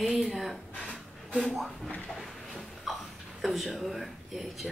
hele... Oeh. Oh, zo hoor. Jeetje.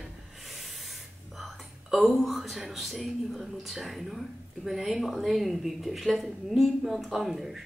Oh, die ogen zijn nog steeds niet wat het moet zijn hoor. Ik ben helemaal alleen in de biep. Er is letterlijk niemand anders.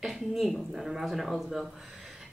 Echt niemand. Nou, normaal zijn er altijd wel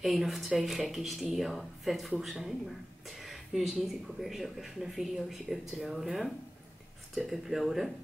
één of twee gekkies die al vet vroeg zijn. Maar nu is niet. Ik probeer dus ook even een videootje up te loaden. Of te uploaden.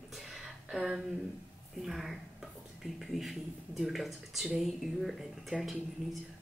Ehm, maar op de Beep Wifi duurt dat 2 uur en 13 minuten.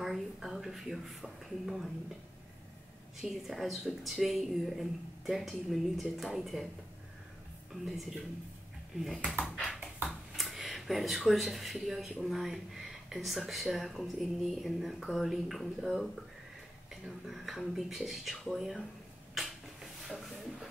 Are you out of your fucking mind? Ziet het eruit alsof ik 2 uur en 13 minuten tijd heb om dit te doen? Nee. Maar ja, dus gooi dus even een videootje online. En straks uh, komt Indy en uh, Caroline komt ook. En dan uh, gaan we een biepsessietje gooien. Ook leuk.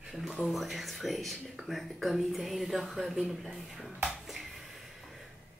Ik vind mijn ogen echt vreselijk. Maar ik kan niet de hele dag binnen blijven.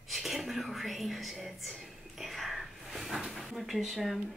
Dus ik heb me er overheen gezet. En ga. Het is um,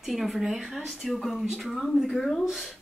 tien over negen. Still going strong with the girls.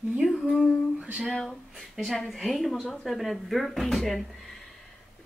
Joehoe, gezel. We zijn het helemaal zat. We hebben net burpees en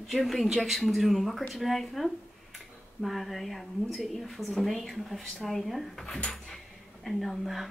jumping jacks moeten doen om wakker te blijven. Maar uh, ja, we moeten in ieder geval tot 9 nog even strijden. En dan uh,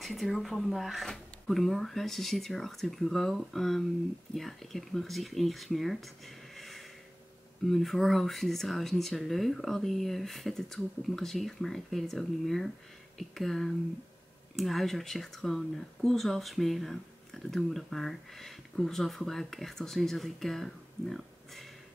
zit er weer op van vandaag. Goedemorgen, ze zit weer achter het bureau. Um, ja, ik heb mijn gezicht ingesmeerd. Mijn voorhoofd vindt het trouwens niet zo leuk, al die uh, vette troep op mijn gezicht. Maar ik weet het ook niet meer. Ik, de huisarts zegt gewoon uh, koelzalf smeren. Nou, dat doen we dat maar. De koelzalf gebruik ik echt al sinds dat ik nou,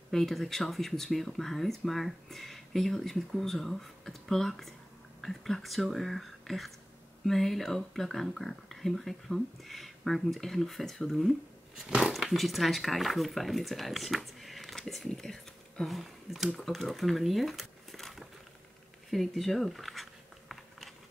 weet dat ik zalfjes moet smeren op mijn huid. Maar weet je wat is met koelzalf? Het plakt. Het plakt zo erg. Echt, mijn hele ogen plakken aan elkaar. Ik word er helemaal gek van. Maar ik moet echt nog vet veel doen. Moet je trouwens kijken hoe fijn dit eruit ziet. Dit vind ik echt... Oh, dat doe ik ook weer op een manier. Vind ik dus ook.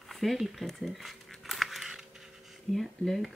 Very prettig. Ja, leuk.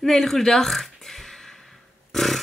Een hele goede dag.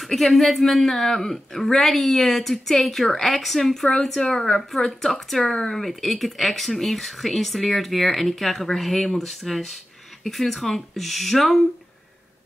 ik heb net mijn um, Ready uh, to Take Your Exam Protor, Protector, weet ik het, Exam geïnstalleerd weer. En ik krijg er weer helemaal de stress. Ik vind het gewoon zo'n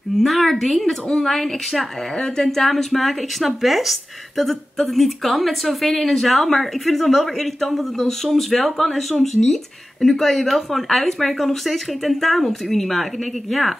naar ding, dat online uh, tentamens maken. Ik snap best dat het, dat het niet kan met zoveel in een zaal. Maar ik vind het dan wel weer irritant dat het dan soms wel kan en soms niet. En nu kan je wel gewoon uit, maar je kan nog steeds geen tentamen op de unie maken. Dan denk ik, ja,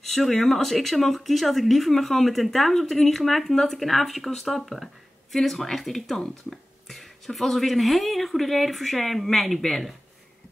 sorry hoor, maar als ik zou mogen kiezen had ik liever maar gewoon mijn tentamens op de unie gemaakt dan dat ik een avondje kan stappen. Ik vind het gewoon echt irritant. Maar er zou vast wel weer een hele goede reden voor zijn, mij niet bellen.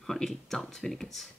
Gewoon irritant vind ik het.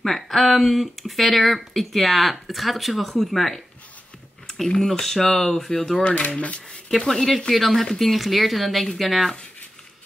Maar um, verder, ik, ja, het gaat op zich wel goed, maar ik moet nog zoveel doornemen. Ik heb gewoon iedere keer, dan heb ik dingen geleerd en dan denk ik daarna,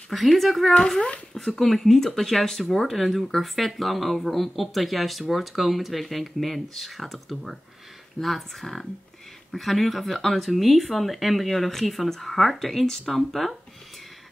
waar ging het ook weer over? Of dan kom ik niet op dat juiste woord en dan doe ik er vet lang over om op dat juiste woord te komen. Terwijl ik denk, mens, ga toch door. Laat het gaan. Maar ik ga nu nog even de anatomie van de embryologie van het hart erin stampen.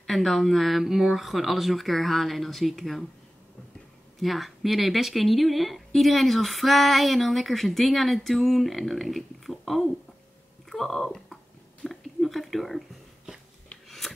En dan uh, morgen gewoon alles nog een keer herhalen en dan zie ik wel. Ja, meer dan je best kun je niet doen, hè? Iedereen is al vrij en dan lekker zijn ding aan het doen. En dan denk ik, ook. Ik wil ook. Ik moet nog even door.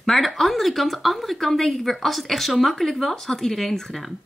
Maar de andere kant, de andere kant denk ik weer, als het echt zo makkelijk was, had iedereen het gedaan.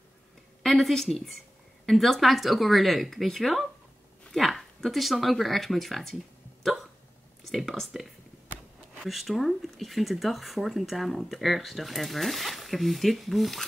En dat is niet. En dat maakt het ook wel weer leuk, weet je wel? Ja, dat is dan ook weer ergens motivatie. Toch? Stay positive. Storm. Ik vind de dag voor tentamen de ergste dag ever. Ik heb nu dit boek.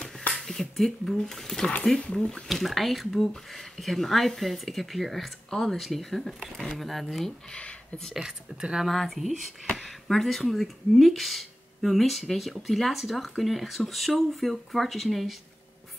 Ik heb dit boek. Ik heb dit boek. Ik heb mijn eigen boek. Ik heb mijn iPad. Ik heb hier echt alles liggen. Ik zal even laten zien. Het is echt dramatisch. Maar het is omdat ik niks wil missen. Weet je, op die laatste dag kunnen er echt nog zoveel kwartjes ineens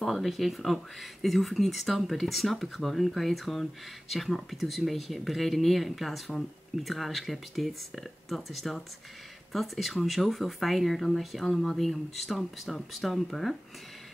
vallen. Dat je denkt van, oh, dit hoef ik niet te stampen. Dit snap ik gewoon. En dan kan je het gewoon, zeg maar, op je toets een beetje beredeneren. In plaats van, mitralis klep is dit, uh, dat is dat. Dat is gewoon zoveel fijner dan dat je allemaal dingen moet stampen, stampen, stampen.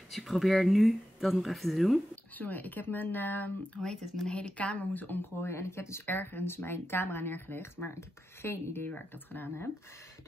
Dus ik probeer nu dat nog even te doen. Sorry, ik heb mijn, uh, hoe heet het, mijn hele kamer moeten omgooien. En ik heb dus ergens mijn camera neergelegd. Maar ik heb geen idee waar ik dat gedaan heb.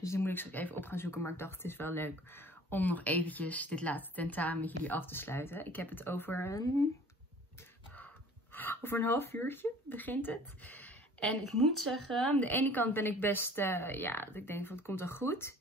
Dus die moet ik straks even op gaan zoeken. Maar ik dacht, het is wel leuk om nog eventjes dit laatste tentamen met jullie af te sluiten. Ik heb het over een, over een half uurtje begint het. En ik moet zeggen, aan de ene kant ben ik best, uh, ja, dat ik denk van het komt wel goed.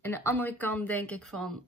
En de andere kant denk ik van,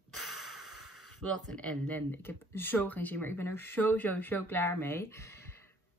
wat een ellende. Ik heb zo geen zin meer. Ik ben er zo, zo, zo klaar mee.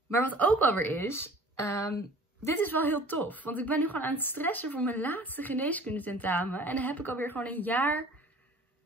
Maar wat ook wel weer is, um, dit is wel heel tof. Want ik ben nu gewoon aan het stressen voor mijn laatste geneeskunde tentamen. En dan heb ik alweer gewoon een jaar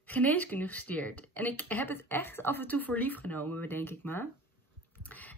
geneeskunde gestudeerd. En ik heb het echt af en toe voor lief genomen, bedenk ik me.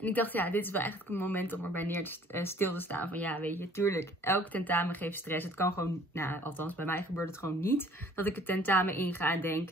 En ik dacht, ja, dit is wel echt een moment om erbij neer te, eh, stil te staan. Van ja, weet je, tuurlijk, elk tentamen geeft stress. Het kan gewoon, nou, althans bij mij gebeurt het gewoon niet. Dat ik het tentamen inga en denk,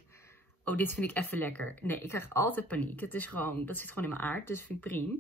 oh, dit vind ik even lekker. Nee, ik krijg altijd paniek. Het is gewoon, dat zit gewoon in mijn aard, dus vind ik prima.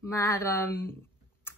Maar ehm,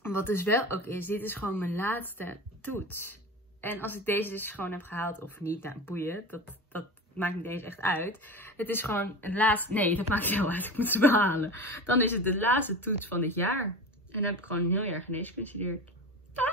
wat dus wel ook is, dit is gewoon mijn laatste toets. En als ik deze dus gewoon heb gehaald of niet, nou boeien, dat, dat maakt niet eens echt uit. Het is gewoon het laatste, nee dat maakt heel uit, ik moet ze behalen. Dan is het de laatste toets van dit jaar. En dan heb ik gewoon een heel jaar geneeskunde gestudeerd. Oh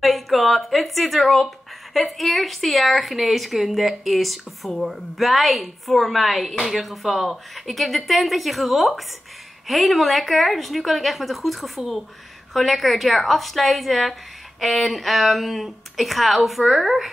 my god, het zit erop. Het eerste jaar geneeskunde is voorbij. Voor mij in ieder geval. Ik heb de tentetje gerokt. Helemaal lekker. Dus nu kan ik echt met een goed gevoel gewoon lekker het jaar afsluiten. En um, ik ga over...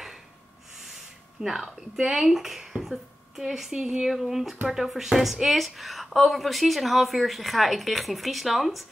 Nou, ik denk dat Christy hier rond kwart over zes is. Over precies een half uurtje ga ik richting Friesland.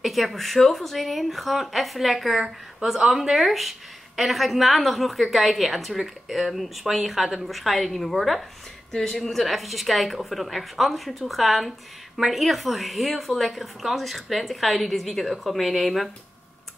Ik heb er zoveel zin in. Gewoon even lekker wat anders. En dan ga ik maandag nog een keer kijken. Ja, natuurlijk, um, Spanje gaat hem waarschijnlijk niet meer worden. Dus ik moet dan eventjes kijken of we dan ergens anders naartoe gaan. Maar in ieder geval heel veel lekkere vakanties gepland. Ik ga jullie dit weekend ook gewoon meenemen.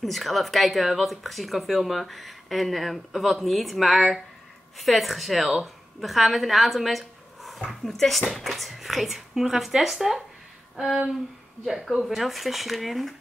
Dus ik ga wel even kijken wat ik precies kan filmen en um, wat niet. Maar vet gezel. We gaan met een aantal mensen... Ik moet testen. Ik vergeet. Ik moet nog even testen. Um, ja, COVID. Zelf testje erin.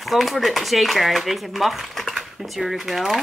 Gewoon voor de zekerheid. Weet je, het mag natuurlijk wel.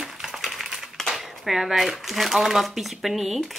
Maar ja, wij zijn allemaal pietje paniek.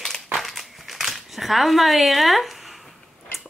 Dus dan gaan we maar weer, hè.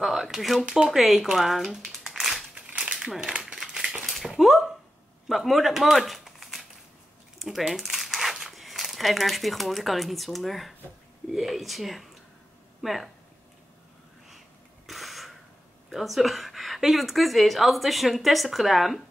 Oh, ik heb er zo'n pokkenhekel aan. Maar ja. Hoe? Wat moet, dat moet. Oké. Ik ga even naar een spiegel, want ik kan het niet zonder. Jeetje. Maar ja. Zo... Weet je wat kut is? Altijd als je zo'n test hebt gedaan,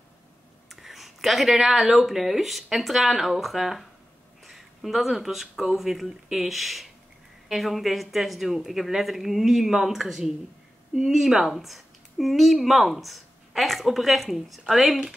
krijg je daarna een loopneus en traanogen. Want dat is pas COVID-ish. En waarom ik deze test doe. Ik heb letterlijk niemand gezien. Niemand. Niemand. Echt oprecht niet. Alleen,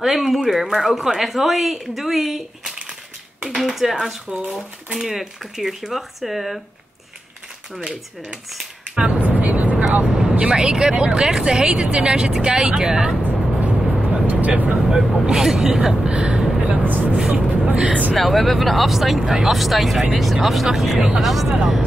alleen mijn moeder. Maar ook gewoon echt hoi, doei. Ik moet uh, aan school. En nu een kwartiertje wachten. Dan weten we het. Maar dat ik eraf moet. Ja, maar ik heb oprecht de hele tijd naar zitten kijken. Ja, doe het even. ja. Nou, we hebben even een, afstand, een afstandje gemist, een afslagje gemist. Maar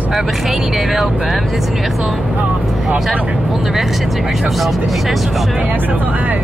we hebben geen idee welke. We zitten nu echt al, we zijn al onderweg, zitten een uurtje of zes of zo. Jij staat al uit.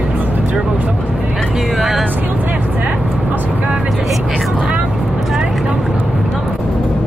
De turbo stappen. En nu, maar dat scheelt echt, hè? Als ik uh, met de echt aan rijd, dan... dan...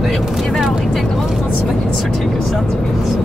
Nee, joh. Jawel, ik denk altijd dat ze bij dit soort dingen zat.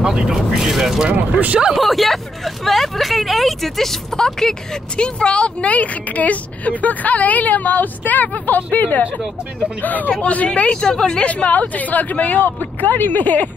Al die dropjes hier weg, hoor. Helemaal Hoezo? Ja, we hebben geen eten. Het is fucking tien voor half negen, Chris. We gaan helemaal sterven van binnen. Er zitten al twintig van die kakken op. Onze metabolisme houdt er straks mee op. Ik kan niet meer.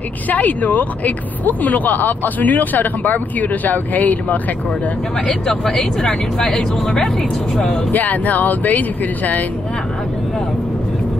Ik zei het nog, ik vroeg me nogal af, als we nu nog zouden gaan barbecuen, dan zou ik helemaal gek worden. Ja, maar ik dacht, we eten daar niet. Wij eten onderweg iets of zo. Ja, nou, had het beter kunnen zijn. Ja, wel.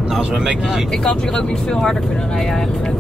Nou, als we een Mackie Ja, zien. ik had hier ook niet veel harder kunnen rijden eigenlijk.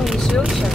Oh, je zult zo.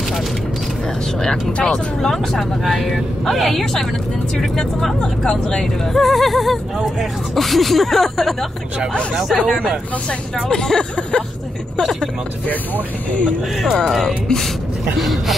Ja, sorry, ja, ik moet Kijk wel. dan hoe langzamer rijden. Oh ja, hier zijn we nat- natuurlijk net aan de andere kant reden we. Oh, echt? Toen dacht ik, oh, nou zijn daar komen? met- wat zijn ze daar allemaal aan. Is iemand te ver doorgegeven? Nee.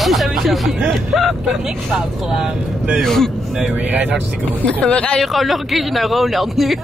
Dat sowieso niet. Ik heb niks fout gedaan. Nee hoor. Nee hoor, je rijdt hartstikke goed. Kom. We rijden gewoon nog een keertje naar Ronald nu. Je,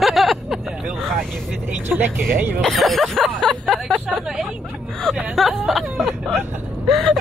wil, graag- je vindt eentje lekker, hè? Je wil graag even ik zou er eentje moeten zetten.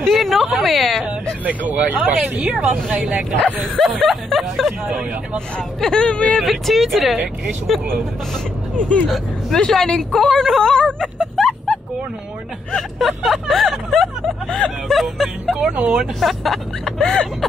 Hier nog meer. Is een lekker oranje Oh nee, hier was er een lekker. Ja, ik zie het al, ja. Moet je even tuteren. Chris, ongelooflijk. We zijn in Kornhoorn. Kornhoorn. nou, kom in. Kornhoorn.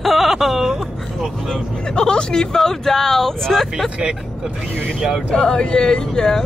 Oh, Ongelooflijk. ons niveau daalt. Ja, vind je het gek? Dat drie uur in die auto. Oh jeetje.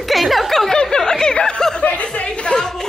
Oké, nou kom, kom, kom. Oké, kom. Oké, dit is één kabel.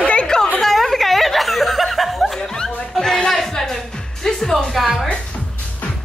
Oké, kom, we gaan even kijken. Oké, luister, luister. Dit is de woonkamer.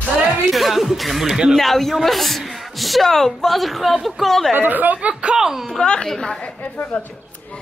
Ja, moeilijk hè? Nou jongens, Zo, wat een grote kon hè. Wat een groot kan. Prachtig.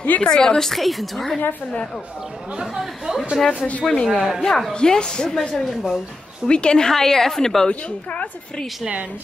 Hier kan je wel rustgevend hoor. You can have, uh, oh. you can have a swimming. Uh, ja, yes. Heel veel mensen hebben hier een boot. We can hire even een bootje. Kaarten Friesland.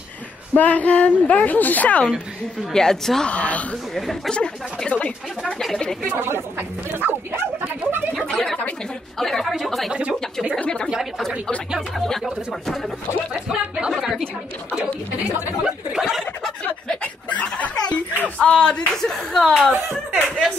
Maar ehm, waar is onze sound? Ja, dag. Ah, dit is een grap.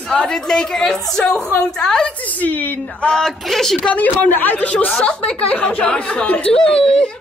Ah, dit leek er echt zo groot uit te zien. Ah, Chris, je kan hier gewoon eruit. Als je ons zat bent, kan je gewoon zo... Doei!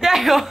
Ja joh.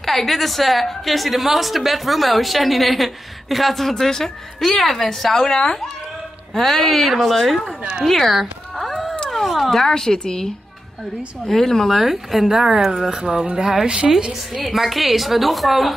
Kijk, dit is eh Christy de master bedroom. Oh, Shandy nee, die gaat er van tussen. Hier hebben we een sauna. Helemaal leuk. Hier. Daar zit hij. Helemaal leuk. En daar hebben we gewoon de huisjes. Maar Chris, we doen gewoon...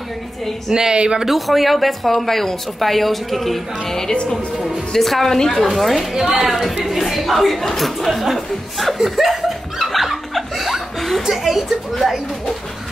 Nee, maar we doen gewoon jouw bed gewoon bij ons. Of bij Joos en Kiki. Nee, dit komt goed. Dit gaan we niet doen hoor. 这哎怎么了？你。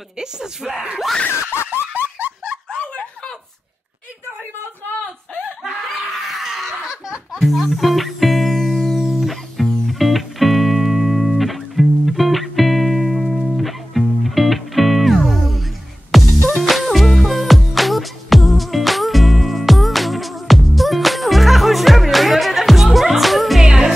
Wat is dat voor... Oh mijn god! Ik dacht iemand gehad!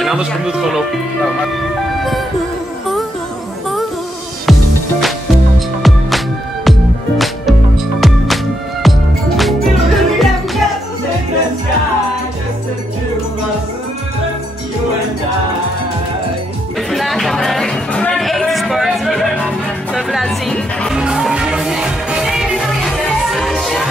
En anders komt het gewoon op.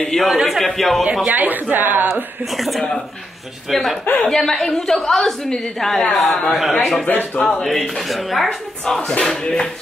Hey, yo, Oh, dat ik heb- jou ook heb jij eh, gedaan. Ja, dat je het Ja hè? maar, ja, maar ik moet ook alles doen in dit huis. Ja, jij dat doet weet toch? Jeetje. Waar is mijn tas?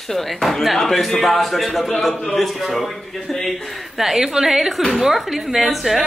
Sorry. Ik ben Nou, opeens verbaasd dat je dat, dat niet wist of zo. nou, in ieder geval een hele goede morgen, lieve mensen.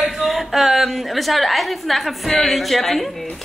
Ehm, we zouden eigenlijk vandaag gaan vleer chappen.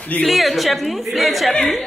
Vleer chappen, vleer chappen.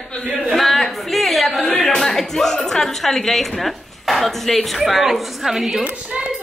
Maar vleer chappen, maar het, is, het gaat waarschijnlijk regenen. Dat is levensgevaarlijk, dus dat gaan we niet doen.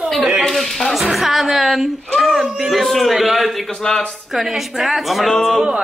Dus we gaan ehm eh, binnen Dus zo eruit, ik als laatst.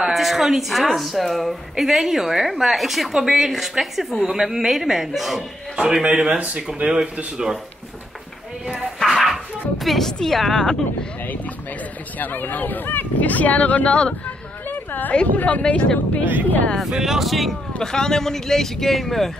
Het is gewoon niet te doen. Ik weet niet hoor, maar ik zit probeer een gesprek te voeren met mijn medemens. Sorry medemens, ik kom er heel even tussendoor. Pist die aan. Nee, het is meestal Cristiano Ronaldo. Cristiano Ronaldo. Even van meester pist die aan. Verrassing! We gaan helemaal niet lezen gamen.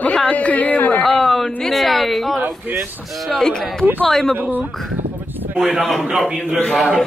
We gaan klimmen. Oh nee. Ik poep al in mijn broek. moet je dan nog een krapje indruk houden?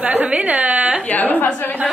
Wij gaan winnen. Ja, we gaan zo in de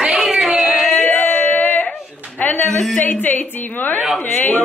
Wederdienst. En eh, mijn TT-team hoor. Ja, Jee.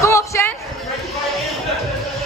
Kom op, Shen.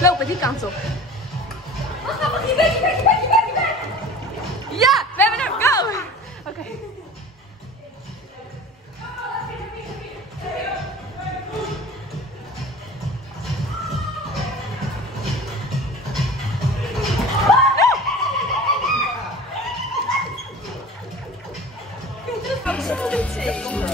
Lopen die kant op. Ja,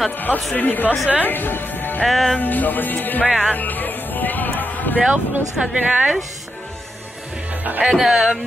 gaat absoluut niet passen. Ehm, maar ja, de helft van ons gaat weer naar huis. En ehm,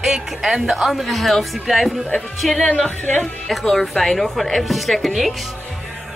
ik en de andere helft die blijven nog even chillen een nachtje. Echt wel weer fijn hoor, gewoon eventjes lekker niks.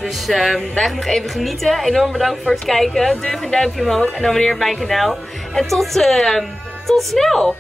Dus ehm wij gaan nog even genieten. Enorm bedankt voor het kijken. Even een duimpje omhoog en abonneer op mijn kanaal. En tot, ehm, tot snel!